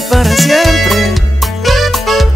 para siempre.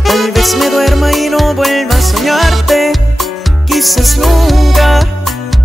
Tal vez me duerma y no vuelva a soñarte. Quizás nunca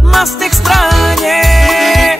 más te extrañe.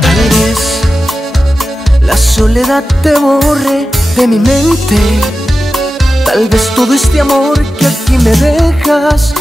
Tal vez la soledad te borre de mi mente. Tal vez todo este amor que aquí me dejas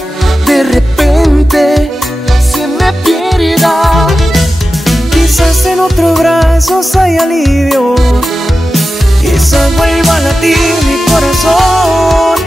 De repente se me pierda. Quizás en otro brazo hay alivio. Quizás vuelva a latir mi corazón.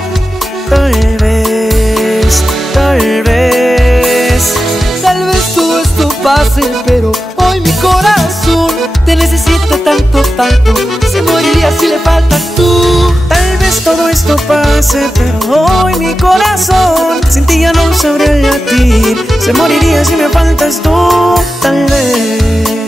Tal vez, tal vez. Tal vez todo esto pase, pero hoy mi corazón te necesita tanto, tanto. Se moriría si le faltas tú. Tal vez todo esto pase, pero hoy mi corazón sin ti ya no sabría latir. Se moriría si me faltas tú. Tal vez.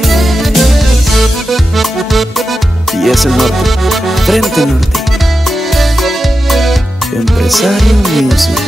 Y es el norte, frente norte. Empresario Music.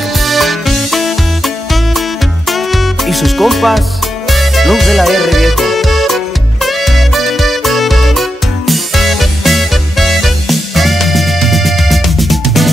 Y sus compas, Luz de la R viejo.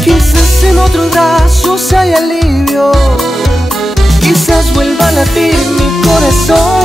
Quizás en otros brazos hay alivio. Quizás vuelva a latir mi corazón.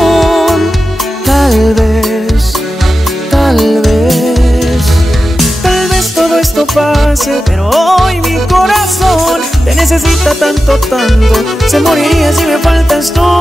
Pase, pero hoy mi corazón te necesita tanto, tanto. Se moriría si me faltas tú.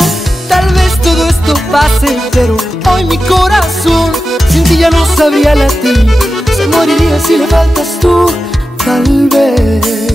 Tal vez todo esto pase, pero hoy mi corazón sin ti ya no sabría latir. Se moriría si le faltas tú, tal vez.